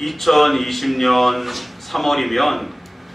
2020년 3월이면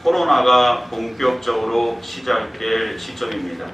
코로나가 본격적으로 시작될 시점입니다.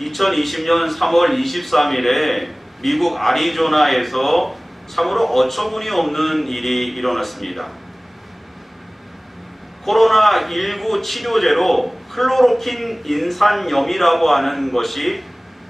2020년 3월 23일에 미국 아리조나에서 참으로 어처구니 없는 일이 일어났습니다. 코로나19 치료제로 클로로킨 인산염이라고 하는 것이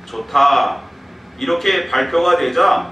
좋다. 이렇게 발표가 되자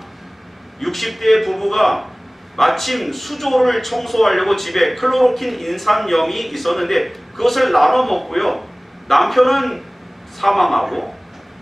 60대 부부가 마침 수조를 청소하려고 집에 클로로킨 인산염이 있었는데 그것을 나눠 먹고요. 남편은 사망하고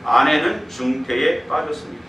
아내는 중태에 빠졌습니다.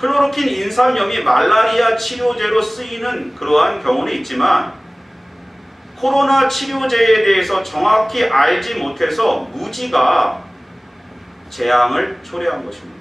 클로로킨 인산염이 말라리아 치료제로 쓰이는 그러한 경우는 있지만 코로나 치료제에 대해서 정확히 알지 못해서 무지가 재앙을 초래한 것입니다.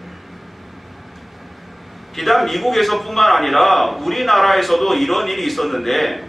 비단 미국에서뿐만 아니라 우리나라에서도 이런 일이 있었는데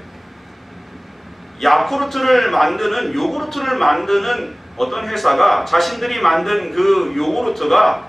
야쿠르트를 만드는 요구르트를 만드는 어떤 회사가 자신들이 만든 그 요구르트가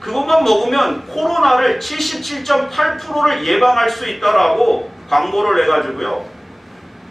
그것만 먹으면 코로나를 77.8%를 예방할 수 있다라고 광고를 내가지고요.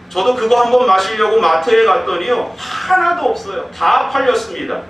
저도 그거 한번 마시려고 마트에 갔더니요. 하나도 없어요. 다 팔렸습니다.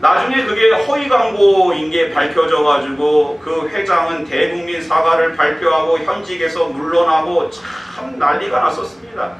나중에 그게 허위 광고인 게 밝혀져 가지고 그 회장은 대국민 사과를 발표하고 현직에서 물러나고 참 난리가 났었습니다.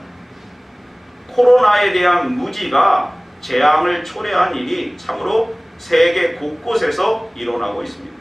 코로나에 대한 무지가 재앙을 초래한 일이 참으로 세계 곳곳에서 일어나고 있습니다.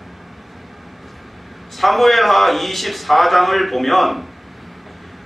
사무엘하 24장을 보면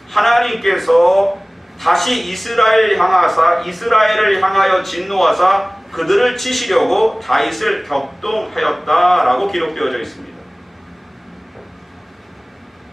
하나님께서 다시 이스라엘 향하사 이스라엘을 향하여 진노하사 그들을 치시려고 다윗을 격동하였다라고 기록되어져 있습니다.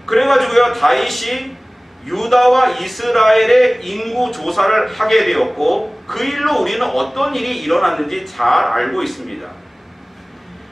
그래가지고요 다윗이 유다와 이스라엘의 인구 조사를 하게 되었고 그 일로 우리는 어떤 일이 일어났는지 잘 알고 있습니다.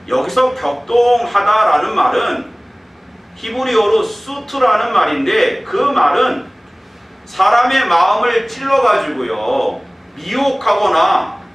여기서 격동하다라는 말은 히브리어로 수트라는 말인데 그 말은 사람의 마음을 찔러가지고요 미혹하거나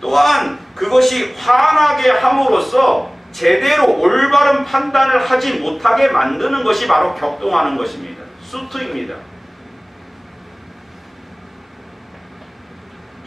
또한 그것이 화나게 함으로써 제대로 올바른 판단을 하지 못하게 만드는 것이 바로 격동하는 것입니다. 수트입니다.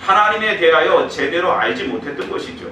하나님에 대하여 제대로 알지 못했던 것이죠.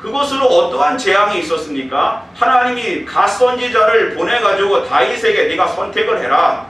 그것으로 어떠한 재앙이 있었습니까? 하나님이 갓 선지자를 보내가지고 다윗에게 네가 선택을 해라.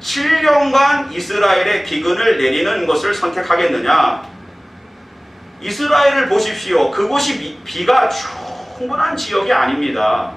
7년간 이스라엘의 기근을 내리는 것을 선택하겠느냐? 이스라엘을 보십시오. 그곳이 비가 충분한 지역이 아닙니다.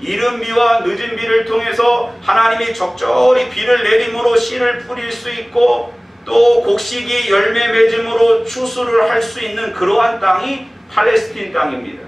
이른 비와 늦은 비를 통해서 하나님이 적절히 비를 내림으로 씨를 뿌릴 수 있고 또 곡식이 열매 맺음으로 추수를 할 수 있는 그러한 땅이 팔레스틴 땅입니다.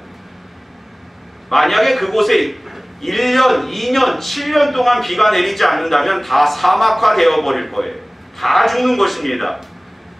만약에 그곳에 1년, 2년, 7년 동안 비가 내리지 않는다면 다 사막화 되어 버릴 거예요. 다 죽는 것입니다.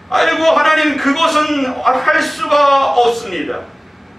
아이고 하나님 그것은 할 수가 없습니다.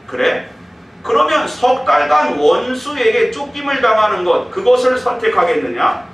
그래? 그러면 석 달간 원수에게 쫓김을 당하는 것 그것을 선택하겠느냐?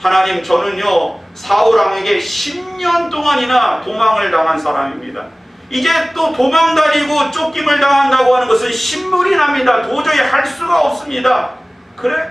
하나님 저는요 사울왕에게 10년 동안이나 도망을 당한 사람입니다. 이제 또 도망 다니고 쫓김을 당한다고 하는 것은 신물이 납니다. 도저히 할 수가 없습니다. 그래?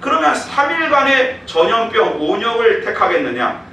그러면 3일간의 전염병 온역을 택하겠느냐?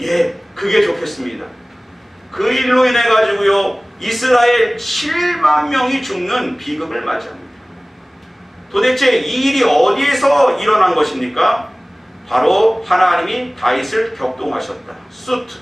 예, 그게 좋겠습니다. 그 일로 인해 가지고요 이스라엘 7만 명이 죽는 비극을 맞이합니다. 도대체 이 일이 어디에서 일어난 것입니까? 바로 하나님이 다윗을 격동하셨다. 수트.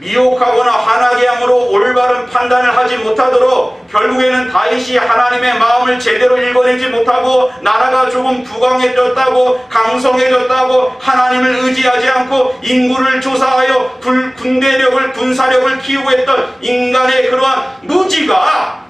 미혹하거나 화나게 함으로 올바른 판단을 하지 못하도록 결국에는 다윗이 하나님의 마음을 제대로 읽어내지 못하고 나라가 조금 부강해졌다고 강성해졌다고 하나님을 의지하지 않고 인구를 조사하여 불, 군대력을 군사력을 키우고 했던 인간의 그러한 무지가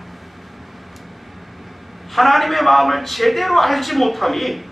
하나님의 마음을 제대로 알지 못함이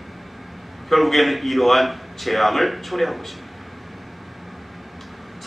결국에는 이러한 재앙을 초래한 것입니다.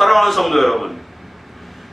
사랑하는 성도 여러분,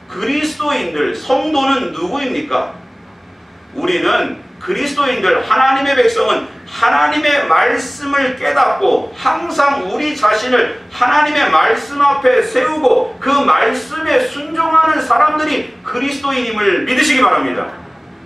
그리스도인들, 성도는 누구입니까? 우리는 그리스도인들, 하나님의 백성은 하나님의 말씀을 깨닫고 항상 우리 자신을 하나님의 말씀 앞에 세우고 그 말씀에 순종하는 사람들이 그리스도인임을 믿으시기 바랍니다.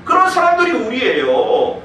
그런 사람들이 우리예요.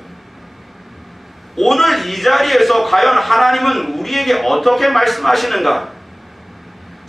오늘 이 자리에서 과연 하나님은 우리에게 어떻게 말씀하시는가?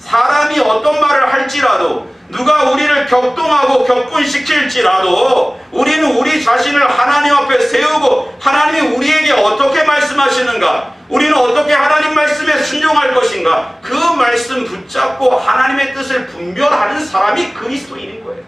사람이 어떤 말을 할지라도 누가 우리를 격동하고 격분시킬지라도 우리는 우리 자신을 하나님 앞에 세우고 하나님이 우리에게 어떻게 말씀하시는가? 우리는 어떻게 하나님 말씀에 순종할 것인가? 그 말씀 붙잡고 하나님의 뜻을 분별하는 사람이 그리스도인인 거예요.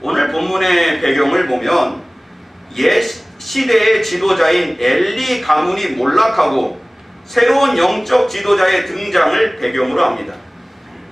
오늘 본문의 배경을 보면 옛 시대의 지도자인 엘리 가문이 몰락하고 새로운 영적 지도자의 등장을 배경으로 합니다.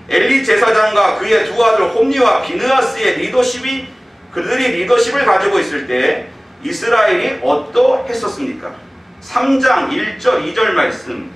엘리 제사장과 그의 두 아들 홈니와 비느아스의 리더십이 그들이 리더십을 가지고 있을 때 이스라엘이 어떠했었습니까? 3장 1절 2절 말씀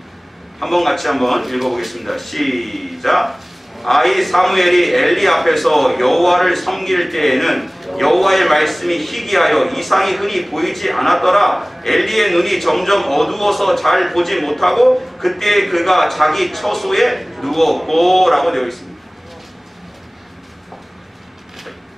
한번 같이 한번 읽어보겠습니다. 시작. 아이 사무엘이 엘리 앞에서 여호와를 섬길 때에는 여호와의 말씀이 희귀하여 이상이 흔히 보이지 않았더라. 엘리의 눈이 점점 어두워서 잘 보지 못하고 그때 그가 자기 처소에 누웠고 라고 되어 있습니다.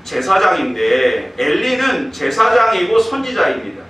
제사장인데 엘리는 제사장이고 선지자입니다.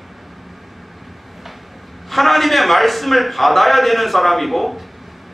하나님의 말씀을 받아야 되는 사람이고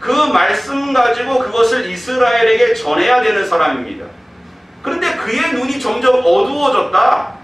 그 말씀 가지고 그것을 이스라엘에게 전해야 되는 사람입니다. 그런데 그의 눈이 점점 어두워졌다.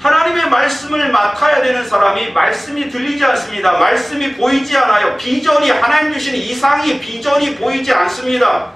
하나님의 말씀을 맡아야 되는 사람이 말씀이 들리지 않습니다. 말씀이 보이지 않아요. 비전이 하나님 주신 이상이 비전이 보이지 않습니다.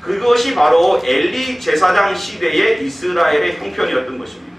그것이 바로 엘리 제사장 시대의 이스라엘의 형편이었던 것입니다.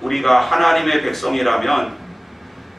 우리가 하나님의 백성이라면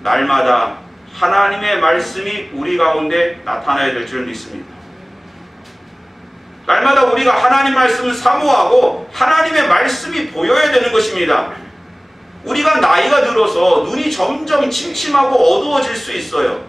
날마다 하나님의 말씀이 우리 가운데 나타나야 될 줄 믿습니다. 날마다 우리가 하나님 말씀을 사모하고 하나님의 말씀이 보여야 되는 것입니다. 우리가 나이가 들어서 눈이 점점 침침하고 어두워질 수 있어요.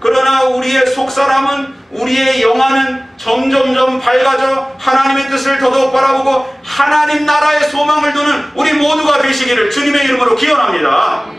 그러나 우리의 속사람은 우리의 영안은 점점점 밝아져 하나님의 뜻을 더더욱 바라보고 하나님 나라의 소망을 두는 우리 모두가 되시기를 주님의 이름으로 기원합니다.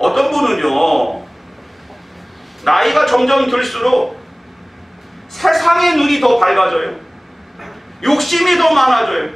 네. 어떤 분은요 나이가 점점 들수록 세상의 눈이 더 밝아져요. 욕심이 더 많아져요.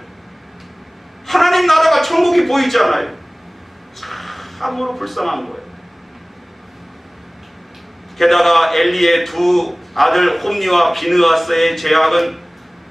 하나님 나라가 천국이 보이지 않아요. 참으로 불쌍한 거예요. 게다가 엘리의 두 아들 홈니와 비느아스의 제약은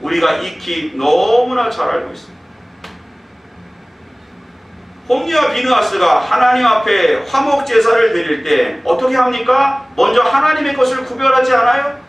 우리가 익히 너무나 잘 알고 있습니다. 홈니와 비느아스가 하나님 앞에 화목 제사를 드릴 때 어떻게 합니까? 먼저 하나님의 것을 구별하지 않아요?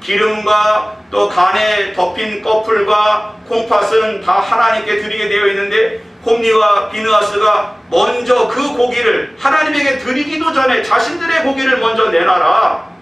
기름과 또 간에 덮인 꺼풀과 콩팥은 다 하나님께 드리게 되어 있는데 홈니와 비느아스가 먼저 그 고기를 하나님에게 드리기도 전에 자신들의 고기를 먼저 내놔라.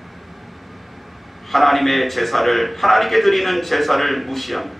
하나님의 제사를 하나님께 드리는 제사를 무시합니다.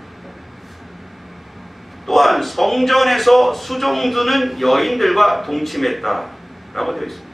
또한 성전에서 수종드는 여인들과 동침했다 라고 되어 있습니다.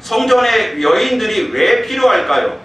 성전에 여인들이 왜 필요할까요?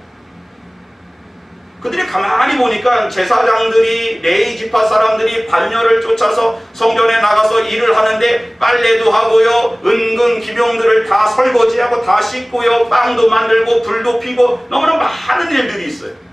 그들이 가만히 보니까 제사장들이 레이 지파 사람들이 반열을 쫓아서 성전에 나가서 일을 하는데 빨래도 하고요 은근 기병들을 다 설거지하고 다 씻고요 빵도 만들고 불도 피고 너무나 많은 일들이 있어요.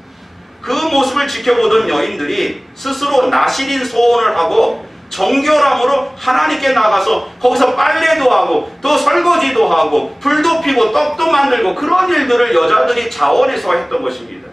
그 모습을 지켜보던 여인들이 스스로 나시린 소원을 하고 정결함으로 하나님께 나가서 거기서 빨래도 하고 또 설거지도 하고 불도 피고 떡도 만들고 그런 일들을 여자들이 자원해서 했던 것입니다.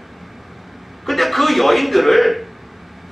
근데 그 여인들을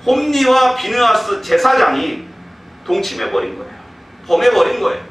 홈니와 비느아스 제사장이 동침해버린 거예요. 범해버린 거예요.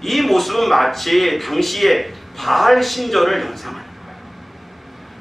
이 모습은 마치 당시의 바알 신전을 거예요.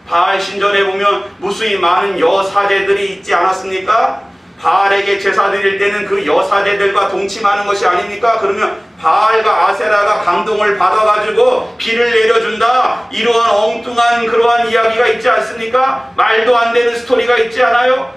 바알 신전에 보면 무수히 많은 여사제들이 있지 않았습니까? 바알에게 제사 드릴 때는 그 여사제들과 동침하는 것이 아닙니까? 그러면 바알과 아세라가 감동을 받아가지고 비를 내려준다. 이러한 엉뚱한 그러한 이야기가 있지 않습니까? 말도 안 되는 스토리가 있지 않아요?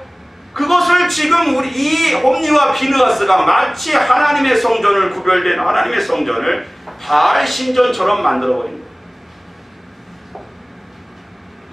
그것을 지금 우리 이 홈니와 비느아스가 마치 하나님의 성전을 구별된 하나님의 성전을 바알 신전처럼 만들어버린 거예요.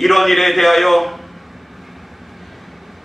이런 일에 대하여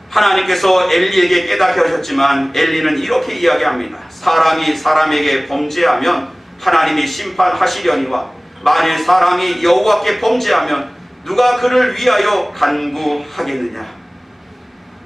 하나님께서 엘리에게 깨닫게 하셨지만 엘리는 이렇게 이야기합니다. 사람이 사람에게 범죄하면 하나님이 심판하시려니와 만일 사람이 여호와께 범죄하면 누가 그를 위하여 간구하겠느냐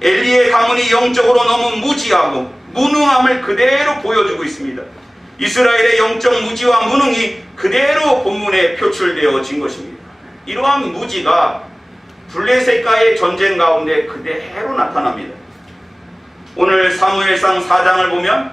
엘리의 가문이 영적으로 너무 무지하고 무능함을 그대로 보여주고 있습니다. 이스라엘의 영적 무지와 무능이 그대로 본문에 표출되어진 것입니다. 이러한 무지가 블레셋과의 전쟁 가운데 그대로 나타납니다. 오늘 사무엘상 4장을 보면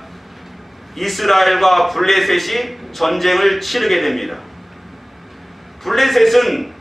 이스라엘과 블레셋이 전쟁을 치르게 됩니다. 블레셋은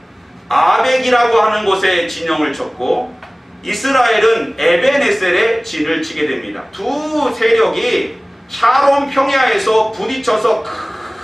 아벡이라고 하는 곳에 진영을 쳤고 이스라엘은 에베네셀에 진을 치게 됩니다. 두 세력이 샤론 평야에서 부딪혀서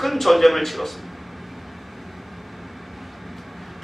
큰 전쟁을 치렀습니다.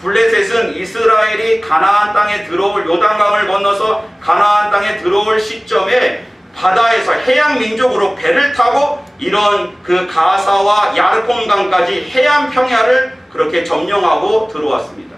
블레셋은 이스라엘이 가나안 땅에 들어올 요단강을 건너서 가나안 땅에 들어올 시점에 바다에서 해양 민족으로 배를 타고 이런 그 가사와 야르폰강까지 해안 평야를 그렇게 점령하고 들어왔습니다.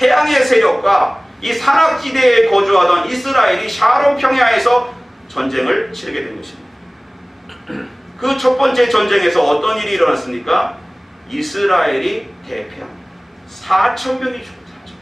해양의 세력과 이 산악지대에 거주하던 이스라엘이 샤론 평야에서 전쟁을 치르게 된 것입니다. 그 첫 번째 전쟁에서 어떤 일이 일어났습니까? 이스라엘이 대패합니다. 4천 명이 죽었죠.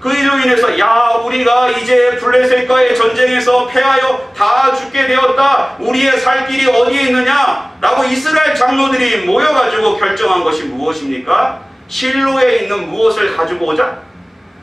그 일로 인해서 야 우리가 이제 블레셋과의 전쟁에서 패하여 다 죽게 되었다. 우리의 살 길이 어디에 있느냐라고 이스라엘 장로들이 모여가지고 결정한 것이 무엇입니까? 실로에 있는 무엇을 가지고 오자?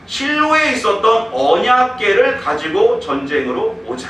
실로에 있었던 언약계를 가지고 전쟁으로 오자.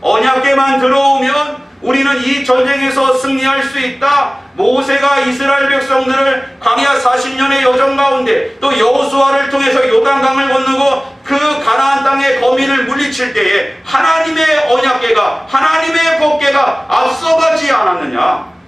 언약계만 들어오면 우리는 이 전쟁에서 승리할 수 있다. 모세가 이스라엘 백성들을 광야 40년의 여정 가운데 또 여호수아를 통해서 요단강을 건너고 그 가나안 땅의 거민을 물리칠 때에 하나님의 언약계가 하나님의 법계가 앞서가지 않았느냐?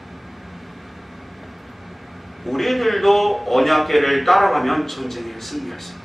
우리들도 언약계를 따라가면 전쟁에 승리할 수 있다.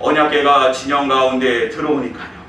언약계가 진영 가운데 들어오니까요.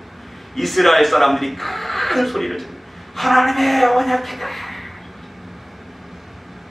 이스라엘 사람들이 큰 소리를 듭니다. 하나님의 언약계다.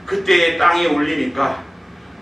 그때 땅이 울리니까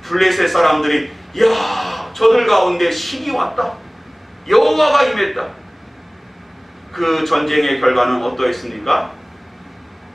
블레셋 사람들이 야 저들 가운데 신이 왔다. 여호와가 임했다. 그 전쟁의 결과는 어떠했습니까?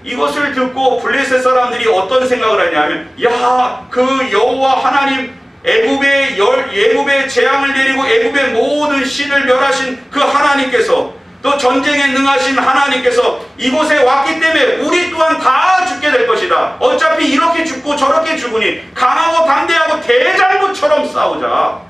이것을 듣고 블레셋 사람들이 어떤 생각을 하냐면 야 그 여호와 하나님 애굽의 열 애굽의 재앙을 내리고 애굽의 모든 신을 멸하신 그 하나님께서 또 전쟁에 능하신 하나님께서 이곳에 왔기 때문에 우리 또한 다 죽게 될 것이다. 어차피 이렇게 죽고 저렇게 죽으니 강하고 담대하고 대장부처럼 싸우자.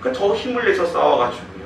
그더 힘을 내서 싸워가지고요.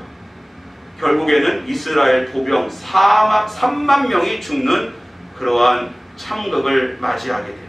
결국에는 이스라엘 보병 4만, 3만 명이 죽는 그러한 참극을 맞이하게 됩니다.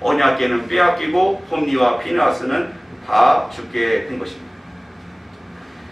언약계는 빼앗기고 홈니와 피나스는 다 죽게 된 것입니다.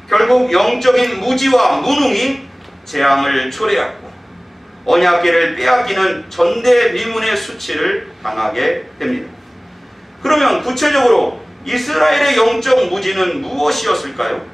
결국 영적인 무지와 무능이 재앙을 초래하고 언약계를 빼앗기는 전대미문의 수치를 당하게 됩니다. 그러면 구체적으로 이스라엘의 영적 무지는 무엇이었을까요?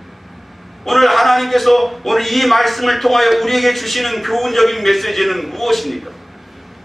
오늘 하나님께서 오늘 이 말씀을 통하여 우리에게 주시는 교훈적인 메시지는 무엇입니까?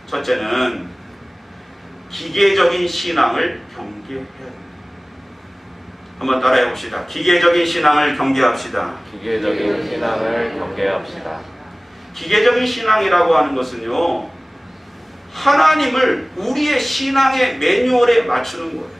첫째는 기계적인 신앙을 경계해야. 한번 따라해 봅시다. 기계적인 신앙을 경계합시다. 기계적인 신앙을 경계합시다. 기계적인 신앙이라고 하는 것은요, 하나님을 우리의 신앙의 매뉴얼에 맞추는 거예요.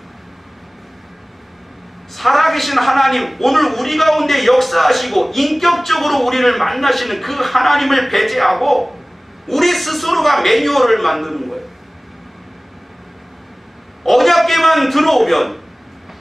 살아계신 하나님, 오늘 우리 가운데 역사하시고 인격적으로 우리를 만나시는 그 하나님을 배제하고 우리 스스로가 매뉴얼을 만드는 거예요. 언약계만 들어오면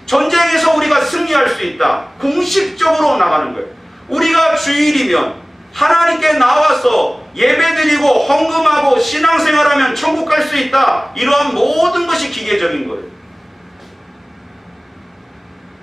전쟁에서 우리가 승리할 수 있다. 공식적으로 나가는 거예요. 우리가 주일이면 하나님께 나와서 예배드리고 헌금하고 신앙생활하면 천국 갈 수 있다. 이러한 모든 것이 기계적인 거예요.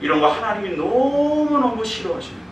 이런 거 하나님이 너무너무 싫어하시는 거예요.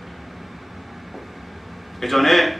예전에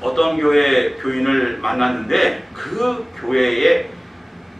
어떤 교회 교인을 만났는데 그 교회의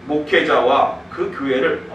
목회자와 그 교회를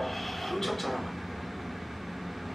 엄청 자랑합니다.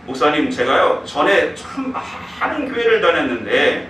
목사님, 제가요, 전에 참 많은 교회를 다녔는데,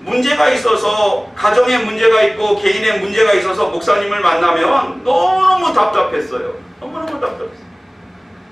문제가 있어서, 가정에 문제가 있고, 개인의 문제가 있어서 목사님을 만나면 너무너무 답답했어요. 너무너무 답답했어요.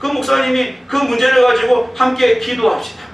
그 목사님이 그 문제를 가지고 함께 기도합시다.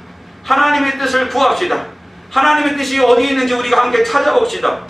하나님의 뜻을 구합시다. 하나님의 뜻이 어디 있는지 우리가 함께 찾아봅시다.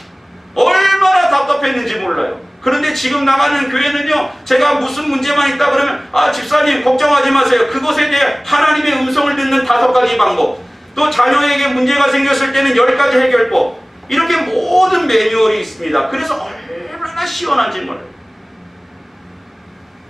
얼마나 답답했는지 몰라요. 그런데 지금 나가는 교회는요, 제가 무슨 문제만 있다 그러면, 아, 집사님, 걱정하지 마세요. 그것에 대해 하나님의 음성을 듣는 다섯 가지 방법. 또 자녀에게 문제가 생겼을 때는 열 가지 해결법. 이렇게 모든 매뉴얼이 있습니다. 그래서 얼마나 시원한지 몰라요.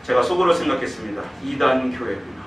제가 속으로 생각했습니다. 이단 교회구나.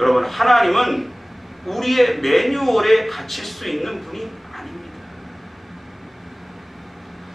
여러분, 하나님은 우리의 매뉴얼에 갇힐 수 있는 분이.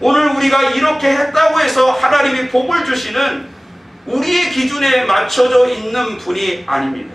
오늘 우리가 이렇게 했다고 해서 하나님이 복을 주시는 우리의 기준에 맞춰져 있는 분이 아닙니다.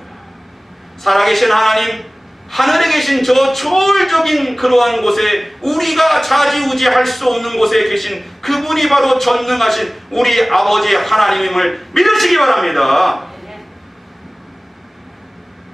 살아계신 하나님, 하늘에 계신 저 초월적인 그러한 곳에 우리가 좌지우지할 수 없는 곳에 계신 그분이 바로 전능하신 우리 아버지 하나님임을 믿으시기 바랍니다.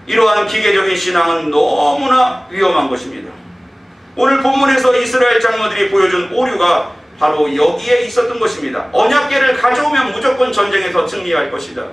이러한 기계적인 신앙은 너무나 위험한 것입니다. 오늘 본문에서 이스라엘 장로들이 보여준 오류가 바로 여기에 있었던 것입니다. 언약계를 가져오면 무조건 전쟁에서 승리할 것이다.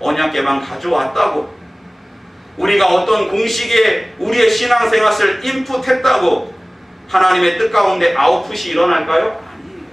언약계만 가져왔다고 우리가 어떤 공식에 우리의 신앙생활을 인풋했다고 하나님의 뜻 가운데 아웃풋이 일어날까요? 아니에요.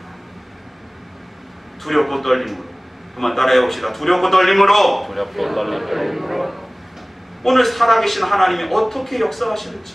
두렵고 떨림으로 한번 따라해 봅시다. 두렵고 떨림으로 두렵고 떨림으로 오늘 살아계신 하나님이 어떻게 역사하시는지,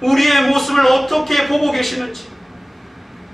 우리의 모습을 어떻게 보고 계시는지,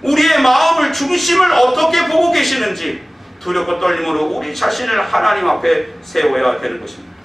우리의 마음을 중심을 어떻게 보고 계시는지 두렵고 떨림으로 우리 자신을 하나님 앞에 세워야 되는 것입니다.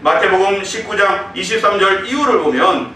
마태복음 19장 23절 이후를 보면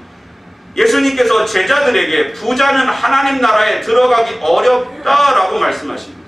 예수님께서 제자들에게 부자는 하나님 나라에 들어가기 어렵다라고 말씀하십니다.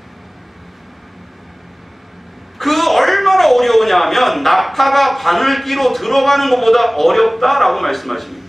그 얼마나 어려우냐 하면 낙타가 바늘기로 들어가는 것보다 어렵다라고 말씀하십니다.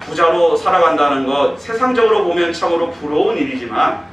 부자로 살아간다는 것 세상적으로 보면 참으로 부러운 일이지만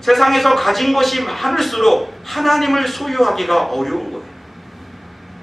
세상에서 가진 것이 많을수록 하나님을 소유하기가 어려운 거예요.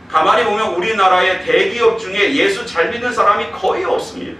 가만히 보면 우리나라의 대기업 중에 예수 잘 믿는 사람이 거의 없습니다.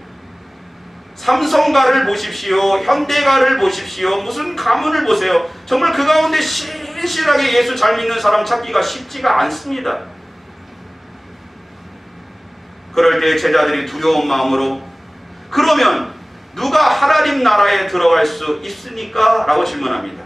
삼성가를 보십시오. 현대가를 보십시오. 무슨 가문을 보세요. 정말 그 가운데 신실하게 예수 잘 믿는 사람 찾기가 쉽지가 않습니다. 그럴 때 제자들이 두려운 마음으로 그러면 누가 하나님 나라에 들어갈 수 있습니까? 라고 질문합니다.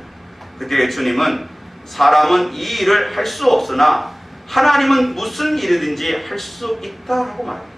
그때 주님은 사람은 이 일을 할 수 없으나 하나님은 무슨 일이든지 할 수 있다라고 말합니다.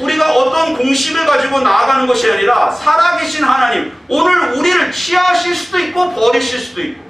우리가 어떤 공식을 가지고 나아가는 것이 아니라 살아계신 하나님, 오늘 우리를 취하실 수도 있고 버리실 수도 있고,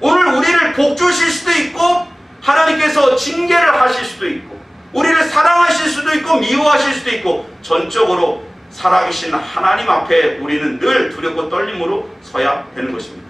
오늘 우리를 복 주실 수도 있고, 하나님께서 징계를 하실 수도 있고, 우리를 사랑하실 수도 있고, 미워하실 수도 있고, 전적으로 살아계신 하나님 앞에 우리는 늘 두렵고 떨림으로 서야 되는 것입니다.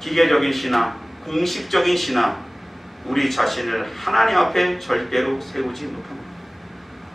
기계적인 신앙, 공식적인 신앙, 우리 자신을 하나님 앞에 절대로 세우지 못합니다.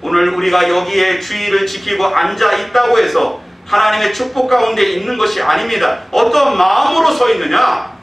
오늘 우리가 여기에 주의를 지키고 앉아 있다고 해서 하나님의 축복 가운데 있는 것이 아닙니다. 어떤 마음으로 서 있느냐?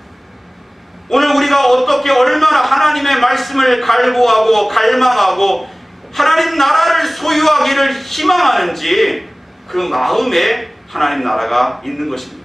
오늘 우리가 어떻게 얼마나 하나님의 말씀을 갈구하고 갈망하고 하나님 나라를 소유하기를 희망하는지 그 마음에 하나님 나라가 있는 것입니다.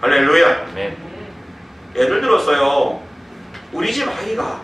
할렐루야. 아멘. 예를 들어서요, 우리 집 아이가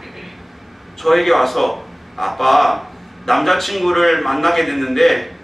저에게 와서 아빠 남자친구를 만나게 됐는데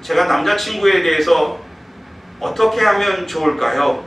제가 남자친구에 대해서 어떻게 하면 좋을까요?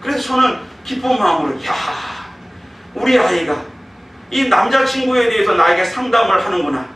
그래서 저는 기쁜 마음으로 야 우리 아이가 이 남자친구에 대해서 나에게 상담을 하는구나.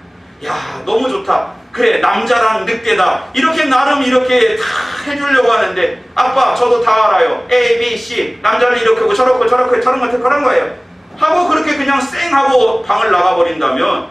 야 너무 좋다. 그래 남자란 늑대다. 이렇게 나름 이렇게 다 해주려고 하는데 아빠 저도 다 알아요. A, B, C. 남자는 이렇게 하고 저렇고 저렇고 저런 거 그런 거예요. 하고 그렇게 그냥 쌩 하고 방을 나가버린다면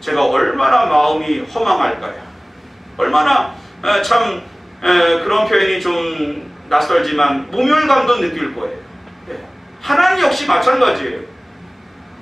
제가 얼마나 마음이 허망할까요 얼마나 에, 참 에, 그런 표현이 좀 낯설지만 모멸감도 느낄 거예요. 예. 하나님 역시 마찬가지예요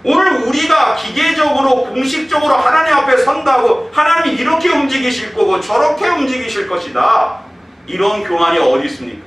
오늘 우리가 기계적으로 공식적으로 하나님 앞에 선다고 하나님이 이렇게 움직이실 거고 저렇게 움직이실 것이다. 이런 교만이 어디 있습니까?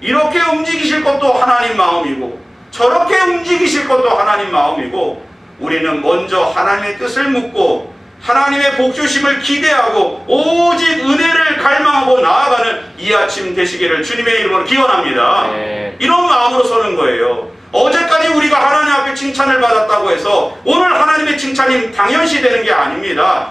이렇게 움직이실 것도 하나님 마음이고 저렇게 움직이실 것도 하나님 마음이고 우리는 먼저 하나님의 뜻을 묻고 하나님의 복주심을 기대하고 오직 은혜를 갈망하고 나아가는 이 아침 되시기를 주님의 이름으로 기원합니다. 네. 이런 마음으로 서는 거예요. 어제까지 우리가 하나님 앞에 칭찬을 받았다고 해서 오늘 하나님의 칭찬이 당연시 되는 게 아닙니다.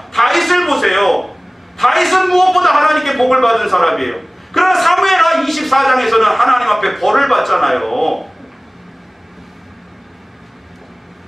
다윗을 보세요. 다윗은 무엇보다 하나님께 복을 받은 사람이에요. 그러나 사무엘하 24장에서는 하나님 앞에 벌을 받잖아요.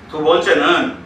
두 번째는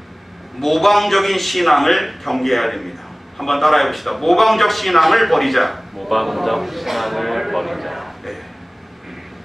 모방적인 신앙을 경계해야 됩니다. 한번 따라해 봅시다. 모방적 신앙을 버리자. 모방적 신앙을 버리자. 네.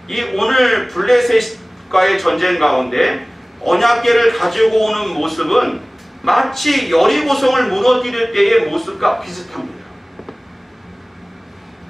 이 오늘 블레셋과의 전쟁 가운데 언약계를 가지고 오는 모습은 마치 여리고성을 무너뜨릴 때의 모습과 비슷합니다.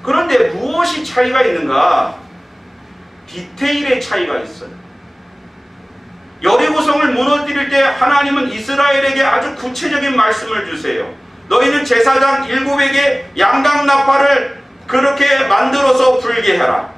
그런데 무엇이 차이가 있는가? 디테일의 차이가 있어요. 여리고성을 무너뜨릴 때 하나님은 이스라엘에게 아주 구체적인 말씀을 주세요. 너희는 제사장 일곱에게 양각 나팔을 그렇게 만들어서 불게 해라.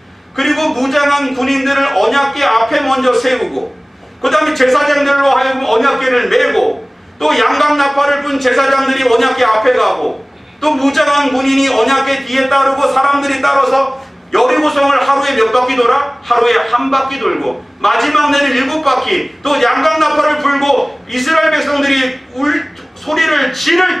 그리고 무장한 군인들을 언약궤 앞에 먼저 세우고 그 다음에 제사장들로 하여금 언약궤를 메고 또 양각 나팔을 분 제사장들이 언약궤 앞에 가고 또 무장한 군인이 언약궤 뒤에 따르고 사람들이 따라서 여리고성을 하루에 몇 바퀴 돌아? 하루에 한 바퀴 돌고 마지막 내는 일곱 바퀴 또 양각 나팔을 불고 이스라엘 백성들이 울 소리를 지를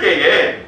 때에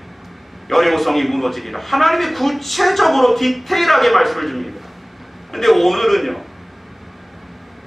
여리고성이 무너지리라 하나님이 구체적으로 디테일하게 말씀을 줍니다 근데 오늘은요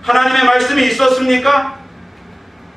하나님의 말씀이 있었습니까?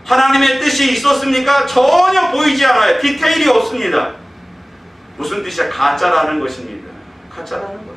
하나님의 뜻이 있었습니까? 전혀 보이지 않아요 디테일이 없습니다 무슨 뜻이야? 가짜라는 것입니다 가짜라는 거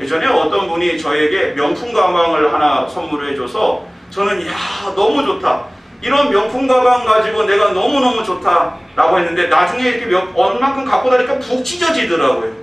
예전에 어떤 분이 저에게 명품 가방을 하나 선물해 줘서 저는 야 너무 좋다. 이런 명품 가방 가지고 내가 너무너무 좋다라고 했는데 나중에 이렇게 몇 얼만큼 갖고 다니까 푹 찢어지더라고요.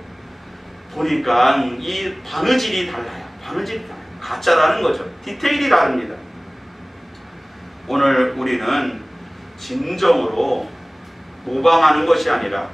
보니까 이 바느질이 달라요. 바느질이 달라요. 가짜라는 거죠. 디테일이 다릅니다. 오늘 우리는 진정으로 모방하는 것이 아니라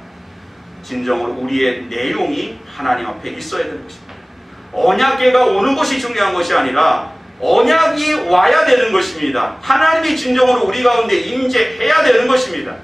진정으로 우리의 내용이 하나님 앞에 있어야 되는 것입니다. 언약계가 오는 것이 중요한 것이 아니라 언약이 와야 되는 것입니다. 하나님이 진정으로 우리 가운데 임재해야 되는 것입니다.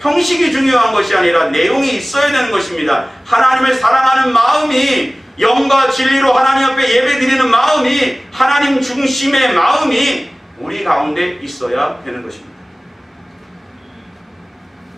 형식이 중요한 것이 아니라 내용이 있어야 되는 것입니다. 하나님을 사랑하는 마음이 영과 진리로 하나님 앞에 예배드리는 마음이 하나님 중심의 마음이 우리 가운데 있어야 되는 것입니다.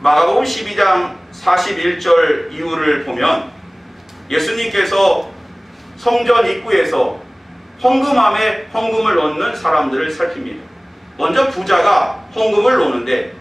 마가복음 12장 41절 이후를 보면 예수님께서 성전 입구에서 헌금함에 헌금을 넣는 사람들을 살핍니다. 먼저 부자가 헌금을 놓는데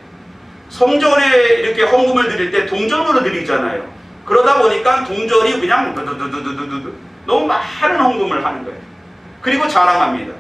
성전에 이렇게 헌금을 드릴 때 동전으로 드리잖아요. 그러다 보니까 동전이 그냥 두두두두두두 너무 많은 헌금을 하는 거예요. 그리고 자랑합니다.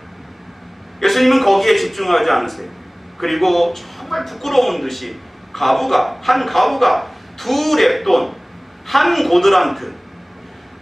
예수님은 거기에 집중하지 않으세요. 그리고 정말 부끄러운 듯이 가부가 한 가부가 두 랩돈 한 고드란트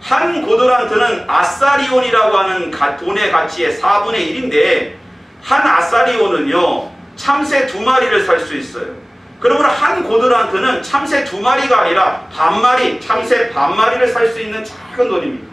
한 고드란트는 아사리온이라고 하는 가- 돈의 가치의 4분의 1인데 한 아사리온은요 참새 두 마리를 살 수 있어요. 그러면 한 고드란트는 참새 두 마리가 아니라 반 마리 참새 반 마리를 살 수 있는 작은 돈입니다.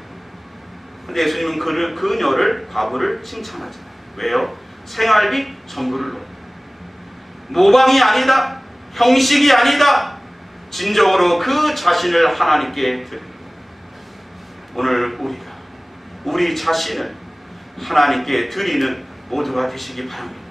근데 예수님은 그를 그녀를 과부를 칭찬하잖아요. 왜요? 생활비 전부를 넣어. 모방이 아니다. 형식이 아니다. 진정으로 그 자신을 하나님께 드립니다. 오늘 우리가 우리 자신을 하나님께 드리는 모두가 되시기 바랍니다.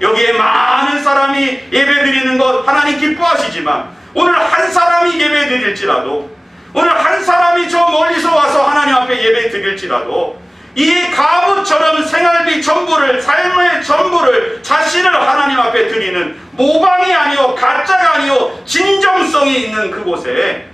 여기에 많은 사람이 예배 드리는 것 하나님 기뻐하시지만 오늘 한 사람이 예배 드릴지라도 오늘 한 사람이 저 멀리서 와서 하나님 앞에 예배 드릴지라도 이 가부처럼 생활비 전부를 삶의 전부를 자신을 하나님 앞에 드리는 모방이 아니요 가짜가 아니요 진정성이 있는 그곳에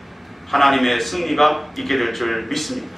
하나님의 승리가 있게 될 줄 믿습니다.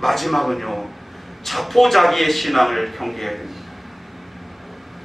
마지막은요 자포자기의 신앙을 경계해야 됩니다.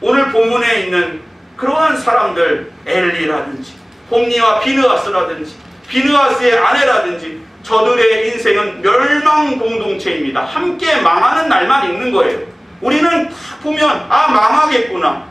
오늘 본문에 있는 그러한 사람들 엘리라든지 홈니와 비느하스라든지 비느하스의 아내라든지 저들의 인생은 멸망 공동체입니다. 함께 망하는 날만 있는 거예요. 우리는 다 보면 아 망하겠구나.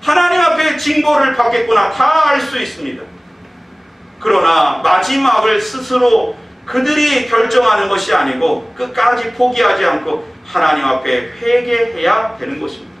하나님 앞에 징벌을 받겠구나. 다 알 수 있습니다. 그러나 마지막을 스스로 그들이 결정하는 것이 아니고 끝까지 포기하지 않고 하나님 앞에 회개해야 되는 것입니다.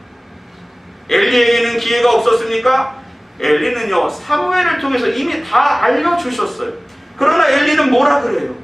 엘리에게는 기회가 없었습니까? 엘리는요 사무엘을 통해서 이미 다 알려주셨어요. 그러나 엘리는 뭐라 그래요?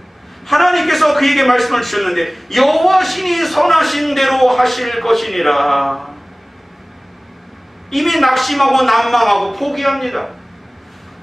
하나님께서 그에게 말씀을 주셨는데 여호와 신이 선하신 대로 하실 것이니라. 이미 낙심하고 난망하고 포기합니다.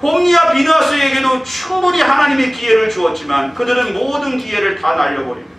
홈리와 비나스에게도 충분히 하나님의 기회를 주었지만 그들은 모든 기회를 다 날려버립니다.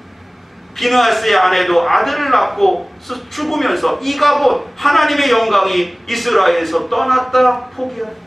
비나스의 아내도 아들을 낳고 스- 죽으면서 이가봇 하나님의 영광이 이스라엘에서 떠났다 포기합니다.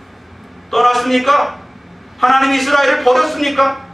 떠났습니까? 하나님 이스라엘을 버렸습니까?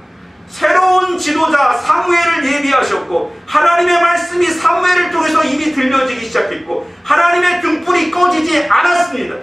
새로운 지도자 사무엘을 예비하셨고 하나님의 말씀이 사무엘을 통해서 이미 들려지기 시작했고 하나님의 등불이 꺼지지 않았습니다.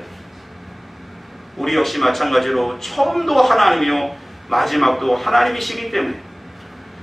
우리 역시 마찬가지로 처음도 하나님이요 마지막도 하나님이시기 때문에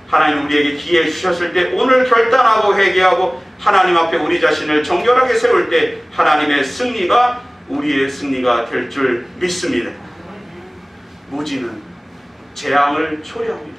하나님 우리에게 기회 주셨을 때 오늘 결단하고 회개하고 하나님 앞에 우리 자신을 정결하게 세울 때 하나님의 승리가 우리의 승리가 될 줄 믿습니다. 무지는 재앙을 초래합니다.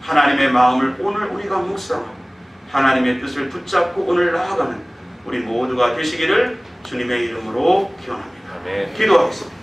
하나님의 마음을 오늘 우리가 묵상하고 하나님의 뜻을 붙잡고 오늘 나아가는 우리 모두가 되시기를 주님의 이름으로 기원합니다. 아멘. 기도하겠습니다.